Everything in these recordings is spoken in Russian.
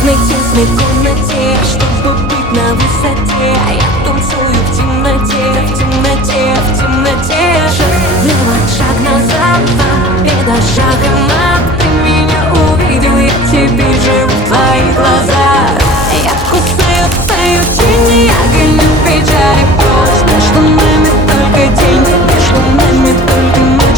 знайти смех в комнате Чтобы быть на высоте. А я танцую в темноте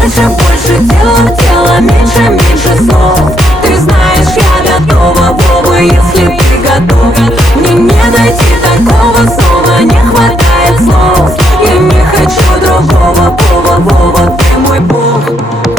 Больше, больше дела, дела Меньше, меньше слов. Ты знаешь, я готова, Вова, если ты готов Мне не найти такого снова Не хватает слов. Я не хочу другого, Вова, Вова, ты мой бог.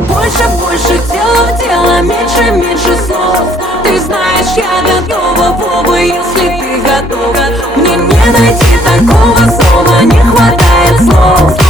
Больше, больше дела, дела Меньше, меньше слов. Ты знаешь, я готова, Вова, если ты готов Мне не найти такого снова Не хватает слов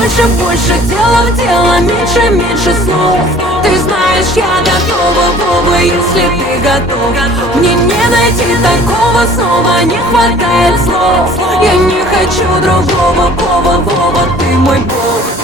Больше, больше дела в дело, меньше, меньше слов Ты знаешь, я готова, Вова, если ты готов. Мне не найти такого снова, не хватает слов. Я не хочу другого, Вова, Вова, ты мой бог